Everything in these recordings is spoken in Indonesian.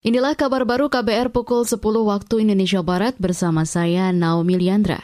Inilah kabar baru KBR pukul 10 waktu Indonesia Barat bersama saya Naomi Liandra.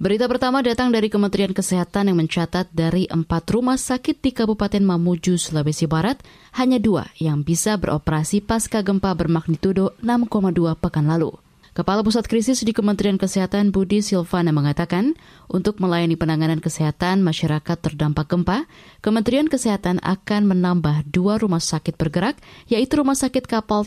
Berita pertama datang dari Kementerian Kesehatan yang mencatat dari empat rumah sakit di Kabupaten Mamuju, Sulawesi Barat, hanya dua yang bisa beroperasi pasca gempa bermagnitudo 6,2 pekan lalu. Kepala Pusat Krisis di Kementerian Kesehatan Budi Silvana mengatakan, untuk melayani penanganan kesehatan masyarakat terdampak gempa, Kementerian Kesehatan akan menambah dua rumah sakit bergerak, yaitu Rumah Sakit Kapal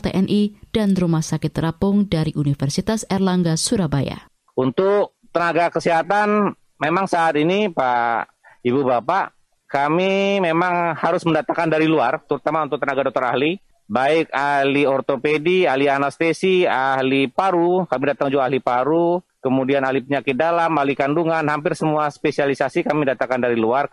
TNI dan Rumah Sakit Terapung dari Universitas Erlangga, Surabaya. Untuk tenaga kesehatan, memang saat ini Pak Ibu Bapak, kami memang harus mendatangkan dari luar, terutama untuk tenaga dokter ahli, baik ahli ortopedi, ahli anestesi, ahli paru, kami datang juga ahli paru, kemudian ahli penyakit dalam, ahli kandungan, hampir semua spesialisasi kami datangkan dari luar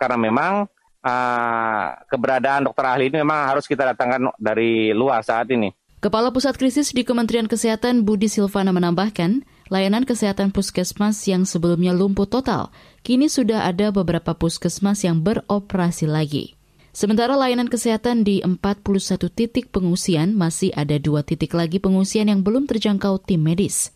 karena memang uh, keberadaan dokter ahli ini memang harus kita datangkan dari luar saat ini. Kepala Pusat Krisis di Kementerian Kesehatan Budi Silvana menambahkan, layanan kesehatan puskesmas yang sebelumnya lumpuh total, kini sudah ada beberapa puskesmas yang beroperasi lagi. Sementara layanan kesehatan di 41 titik pengungsian masih ada dua titik lagi pengungsian yang belum terjangkau tim medis.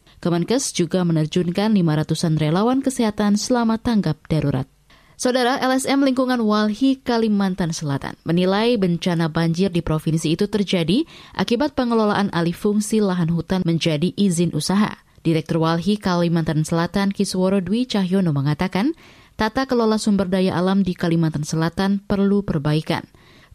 Kemenkes juga menerjunkan 500-an relawan kesehatan selama tanggap darurat. Saudara LSM Lingkungan Walhi Kalimantan Selatan menilai bencana banjir di provinsi itu terjadi akibat pengelolaan alih fungsi lahan hutan menjadi izin usaha. Direktur Walhi Kalimantan Selatan Kisworo Dwi Cahyono mengatakan, tata kelola sumber daya alam di Kalimantan Selatan perlu perbaikan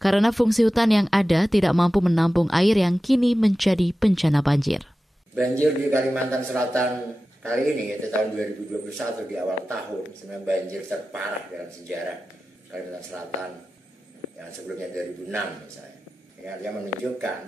karena fungsi hutan yang ada tidak mampu menampung air yang kini menjadi bencana banjir. Banjir di Kalimantan Selatan kali ini yaitu tahun 2021 di awal tahun sebenarnya banjir terparah dalam sejarah Kalimantan Selatan yang sebelumnya 2006 misalnya. Ini artinya menunjukkan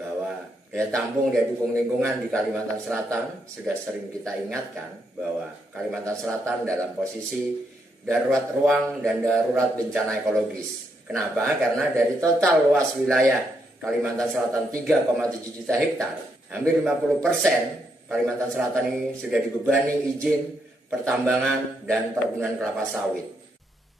bahwa daya tampung dan dukung lingkungan di Kalimantan Selatan sudah sering kita ingatkan bahwa Kalimantan Selatan dalam posisi darurat ruang dan darurat bencana ekologis. Kenapa? Karena dari total luas wilayah Kalimantan Selatan 3,7 juta hektar, hampir 50 persen Kalimantan Selatan ini sudah dibebani izin pertambangan dan perkebunan kelapa sawit.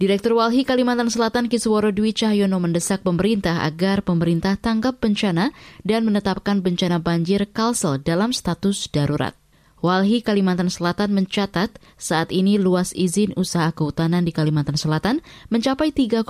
Direktur Walhi Kalimantan Selatan Kisworo Dwi Cahyono mendesak pemerintah agar pemerintah tanggap bencana dan menetapkan bencana banjir Kalsel dalam status darurat. Walhi Kalimantan Selatan mencatat saat ini luas izin usaha kehutanan di Kalimantan Selatan mencapai 3,7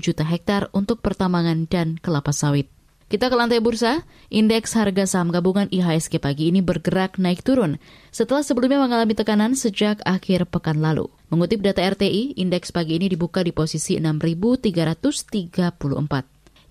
juta hektar untuk pertambangan dan kelapa sawit. Kita ke lantai bursa, indeks harga saham gabungan IHSG pagi ini bergerak naik turun setelah sebelumnya mengalami tekanan sejak akhir pekan lalu. Mengutip data RTI, indeks pagi ini dibuka di posisi 6.334.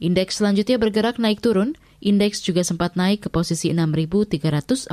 Indeks selanjutnya bergerak naik turun Indeks juga sempat naik ke posisi 6.344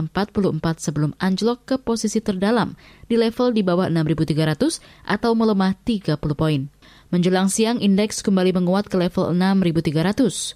sebelum anjlok ke posisi terdalam di level di bawah 6.300 atau melemah 30 poin. Menjelang siang, indeks kembali menguat ke level 6.300.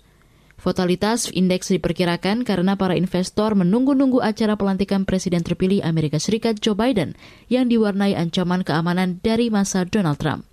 Votalitas indeks diperkirakan karena para investor menunggu-nunggu acara pelantikan Presiden terpilih Amerika Serikat Joe Biden yang diwarnai ancaman keamanan dari masa Donald Trump.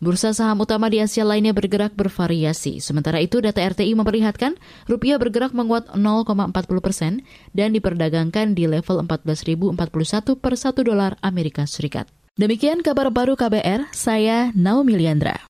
Bursa saham utama di Asia lainnya bergerak bervariasi. Sementara itu, data RTI memperlihatkan rupiah bergerak menguat 0,40 persen dan diperdagangkan di level 14.041 per 1 dolar Amerika Serikat. Demikian kabar baru KBR, saya Naomi Liandra.